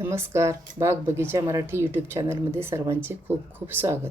नमस्कार. बाग बगीचा मराठी यूट्यूब चॅनलमध्ये सर्वांचे खूप खूप स्वागत.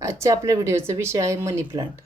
आजच्या आपल्या व्हिडिओचा विषय आहे मनी प्लांट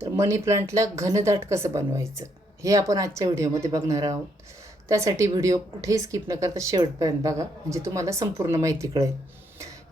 तर मनी प्लांटला घनदाट कसं बनवायचं हे आपण आजच्या व्हिडिओमध्ये बघणार आहोत. त्यासाठी व्हिडिओ कुठेही स्किप न करता शेवटपर्यंत बघा म्हणजे तुम्हाला संपूर्ण माहिती कळेल.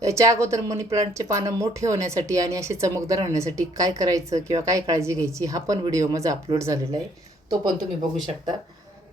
याच्या अगोदर मनी प्लांटचे पानं मोठे होण्यासाठी आणि असे चमकदार होण्यासाठी काय करायचं किंवा काय काळजी घ्यायची हा पण व्हिडिओ माझा अपलोड झालेला आहे. तो पण तुम्ही बघू शकता.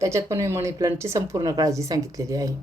त्याच्यात पण मी मनी प्लांटची संपूर्ण काळजी सांगितलेली आहे.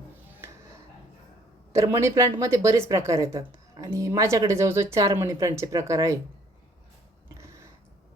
तर मनी प्लांटमध्ये बरेच प्रकार येतात. आणि माझ्याकडे जवळजवळ चार मनी प्लांटचे प्रकार आहे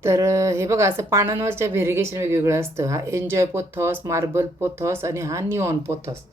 तर हे बघा असं पानांवरच्या व्हेरिगेशन वेगवेगळं असतं. हा एन्जॉय पोथॉस मार्बल पोथॉस आणि हा निऑन पोथॉस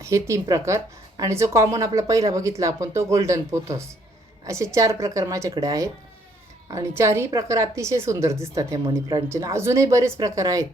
हे तीन प्रकार. आणि जो कॉमन आपला पहिला बघितला आपण तो गोल्डन पोथॉस असे चार प्रकार माझ्याकडे आहेत. आणि चारही प्रकार अतिशय सुंदर दिसतात ह्या मनी प्लांटचे आणि अजूनही बरेच प्रकार आहेत.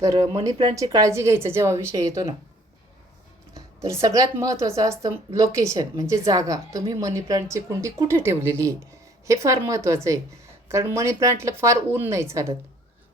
तर मनी प्लांटची काळजी घ्यायचा जेव्हा विषय येतो ना तर सगळ्यात महत्त्वाचं असतं लोकेशन म्हणजे जागा. तुम्ही मनी प्लांटची कुंडी कुठे ठेवलेली आहे? हे फार महत्त्वाचं आहे. कारण मनी प्लांटला फार ऊन नाही चालत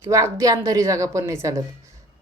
किंवा अगदी अंधारी जागा पण नाही चालत.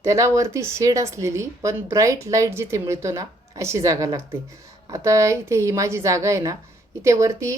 त्याला वरती शेड असलेली पण ब्राईट लाइट जिथे मिळतो ना अशी जागा लागते. आता इथे ही माझी जागा आहे ना इथे वरती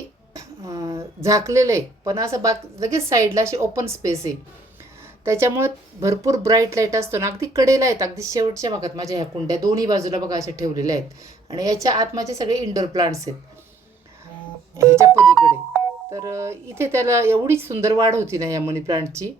झाकलेलं आहे. पण असं बाग लगेच साईडला अशी ओपन स्पेस आहे. त्याच्यामुळं भरपूर ब्राईट लाइट असतो ना. अगदी कडेला आहेत अगदी शेवटच्या भागात माझ्या ह्या कुंड्या. दोन्ही बाजूला बघा अशा ठेवलेल्या आहेत. आणि याच्या आत माझे सगळे इंडोर प्लांट्स आहेत. ह्याच्या पलीकडे. तर इथे त्याला एवढी सुंदर वाढ होती ना या मनी प्लांटची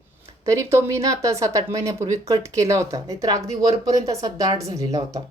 तरी तो मी ना आता सात आठ महिन्यापूर्वी कट केला होता. नाहीतर अगदी वरपर्यंत असा दाट झालेला होता.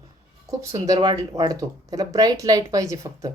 खूप सुंदर वाढ वाढतो. त्याला ब्राईट लाइट पाहिजे फक्त.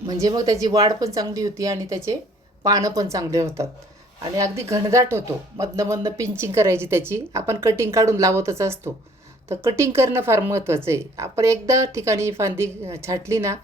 म्हणजे मग त्याची वाढ पण चांगली होती आणि त्याचे पानं पण चांगले होतात. आणि अगदी घनदाट होतो. मधनं मधनं पिंचिंग करायची त्याची. आपण कटिंग काढून लावतच असतो. तर कटिंग करणं फार महत्त्वाचं आहे. आपण एकदा ठिकाणी फांदी छाटली ना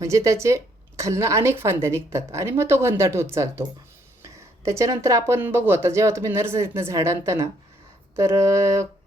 म्हणजे त्याचे खालनं अनेक फांद्या निघतात आणि मग तो घनदाट होत चालतो. त्याच्यानंतर आपण बघू आता जेव्हा तुम्ही नर्सरीतनं झाड आणताना तर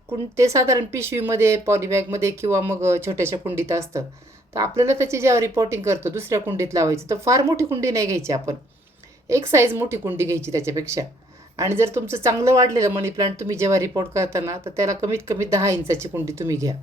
कुण कुं ते साधारण पिशवीमध्ये पॉलीबॅगमध्ये किंवा मग छोट्याशा कुंडीत असतं. तर आपल्याला त्याची जेव्हा रिपोर्टिंग करतो दुसऱ्या कुंडीत लावायचं तर फार मोठी कुंडी नाही घ्यायची आपण. एक साईज मोठी कुंडी घ्यायची त्याच्यापेक्षा. आणि जर तुमचं चांगलं वाढलेलं मनी प्लांट तुम्ही जेव्हा रिपोर्ट करताना तर त्याला कमीत कमी दहा इंचाची कुंडी तुम्ही घ्या.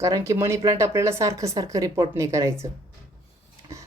कारण की मनी प्लांट आपल्याला सारखं सारखं रिपोर्ट नाही करायचं.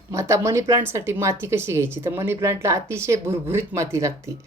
मग आता मनी प्लांटसाठी माती कशी घ्यायची? तर मनी प्लांटला अतिशय भुरभुरीत माती लागते.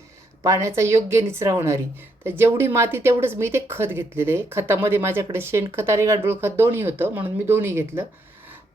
पाण्याचा योग्य निचरा होणारी. तर जेवढी माती तेवढंच मी ते खत घेतलेलं आहे. खतामध्ये माझ्याकडे शेणखत आणि गांडूळ खत दोन्ही होतं म्हणून मी दोन्ही घेतलं.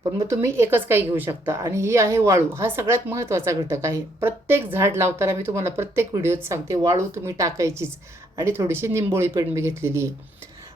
पण मग तुम्ही एकच काही घेऊ शकता. आणि ही आहे वाळू. हा सगळ्यात महत्त्वाचा घटक आहे. प्रत्येक झाड लावताना मी तुम्हाला प्रत्येक व्हिडिओत सांगते वाळू तुम्ही टाकायचीच. आणि थोडीशी निंबोळी पेंड मी घेतलेली आहे.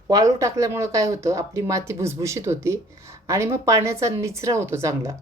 वाळू टाकल्यामुळं काय होतं आपली माती भुसभुशीत होती आणि मग पाण्याचा निचरा होतो चांगला.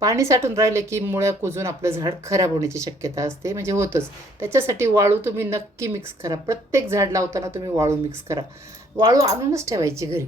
पाणी साठून राहिले की मुळ्या कुजून आपलं झाड खराब होण्याची शक्यता असते. म्हणजे होतंच. त्याच्यासाठी वाळू तुम्ही नक्की मिक्स करा. प्रत्येक झाड लावताना तुम्ही वाळू मिक्स करा. वाळू आणूनच ठेवायची घरी.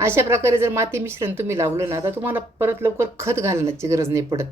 अशा प्रकारे जर माती मिश्रण तुम्ही लावलं ना तर तुम्हाला परत लवकर खत घालण्याची गरज नाही पडत.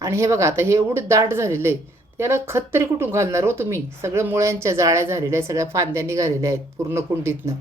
आणि हे बघा आता हे एवढं दाट झालेलं आहे याला खत तरी कुठून घालणार हो तुम्ही? सगळं मुळ्यांच्या जाळ्या झालेल्या आहेत सगळ्या फांद्या निघालेल्या आहेत पूर्ण कुंडीतनं.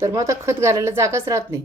तर मग आता खत घालायला जागाच राहत नाही.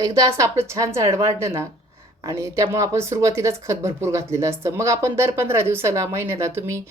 एकदा असं आपलं छान झाड वाढलं ना आणि त्यामुळं आपण सुरुवातीलाच खत भरपूर घातलेलं असतं. मग आपण दर पंधरा दिवसाला महिन्याला तुम्ही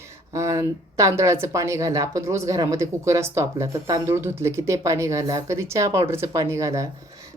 तांदळाचं पाणी घाला. आपण रोज घरामध्ये कुकर असतो आपला तर तांदूळ धुतलं की ते पाणी घाला. कधी चहा पावडरचं पाणी घाला.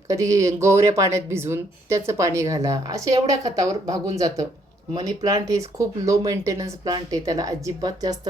कधी गोवऱ्या पाण्यात भिजवून त्याचं पाणी घाला. असे एवढ्या खतावर भागून जातं. मनी प्लांट हे खूप लो मेंटेनन्स प्लांट आहे. त्याला अजिबात जास्त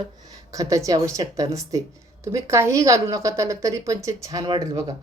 खताची आवश्यकता नसते. तुम्ही काहीही घालू नका त्याला तरी पण ते छान वाढेल बघा.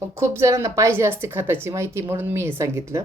पण खूप जणांना पाहिजे असते खताची माहिती म्हणून मी हे सांगितलं.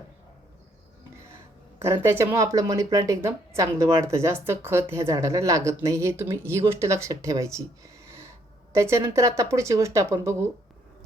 कारण त्याच्यामुळं आपलं मनी प्लांट एकदम चांगलं वाढतं. जास्त खत ह्या झाडाला लागत नाही. हे तुम्ही ही गोष्ट लक्षात ठेवायची. त्याच्यानंतर आता पुढची गोष्ट आपण बघू.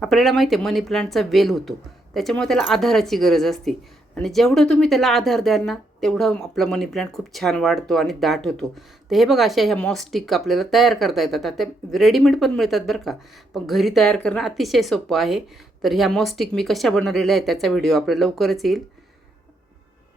आपल्याला माहिती आहे मनी प्लांटचा वेल होतो. त्याच्यामुळे त्याला आधाराची गरज असते. आणि जेवढं तुम्ही त्याला आधार द्याल ना तेवढा आपला मनी प्लांट खूप छान वाढतो आणि दाट होतो. तर हे बघा अशा ह्या मॉस्टिक आपल्याला तयार करता येतात. आता रेडीमेड पण मिळतात बरं का. पण घरी तयार करणं अतिशय सोपं आहे. तर ह्या मॉस्टिक मी कशा बनवलेल्या आहेत त्याचा व्हिडिओ आपल्याला लवकरच येईल.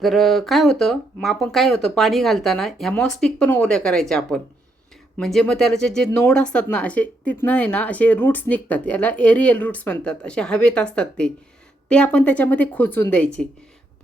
तर काय होतं? मग आपण काय होतं? पाणी घालताना ह्या मॉस्टिक पण ओल्या करायच्या आपण. म्हणजे मग त्याला जे नोड असतात ना असे तिथनं आहे ना असे रूट्स निघतात. याला एरियल रूट्स म्हणतात. असे हवेत असतात ते. ते आपण त्याच्यामध्ये खोचून द्यायचे.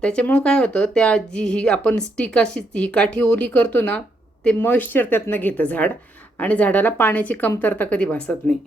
त्याच्यामुळं काय होतं? त्या जी ही आपण स्टिक अशी ही काठी ओली करतो ना ते मॉइश्चर त्यातनं घेतं झाड. आणि झाडाला पाण्याची कमतरता कधी भासत नाही.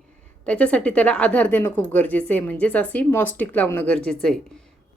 त्याच्यासाठी त्याला आधार देणं खूप गरजेचं आहे. म्हणजेच अशी मॉस्टिक लावणं गरजेचं आहे.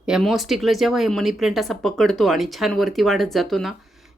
या मॉस्टिकला जेव्हा हे मनी प्लांट असा पकडतो आणि छान वरती वाढत जातो ना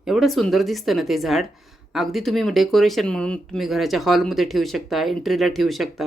एवढं सुंदर दिसतं ना ते झाड. अगदी तुम्ही डेकोरेशन म्हणून तुम्ही घराच्या हॉलमध्ये ठेवू शकता एंट्रीला ठेवू शकता.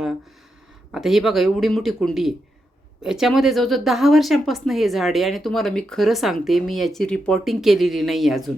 आता ही बघा एवढी मोठी कुंडी आहे. याच्यामध्ये जवळजवळ दहा वर्षांपासून हे झाड आहे आणि तुम्हाला मी खरं सांगते मी याची रिपोर्टिंग केलेली नाही आहे अजून.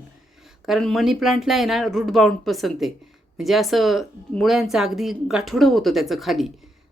कारण मनी प्लांटला आहे ना रूट बाउंड पसंत आहे. म्हणजे असं मुळ्यांचं अगदी गाठोडं होतं त्याचं खाली.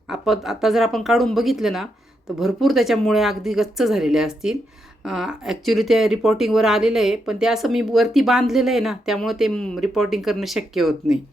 आपण आता जर आपण काढून बघितलं ना तर भरपूर त्याच्यामुळे अगदी गच्च झालेल्या असतील. ॲक्च्युली ते रिपोर्टिंगवर आलेलं आहे पण ते असं मी वरती बांधलेलं आहे ना त्यामुळे ते रिपोर्टिंग करणं शक्य होत नाही.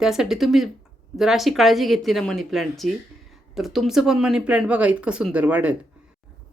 त्यासाठी तुम्ही जर अशी काळजी घेतली ना मनी प्लांटची तर तुमचं पण मनी प्लांट बघा इतकं सुंदर वाढत.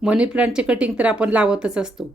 मनी प्लांटचे कटिंग तर आपण लावतच असतो.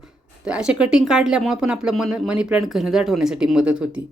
तर असे कटिंग काढल्यामुळं पण आपलं मन मनी प्लांट घनदाट होण्यासाठी मदत होती.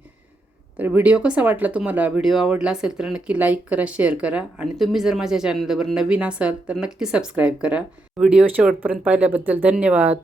तर व्हिडिओ कसा वाटला तुम्हाला? व्हिडिओ आवडला असेल तर नक्की लाईक करा शेअर करा. आणि तुम्ही जर माझ्या चॅनलवर नवीन असाल तर नक्की सबस्क्राईब करा. व्हिडिओ शेवटपर्यंत पाहिल्याबद्दल धन्यवाद.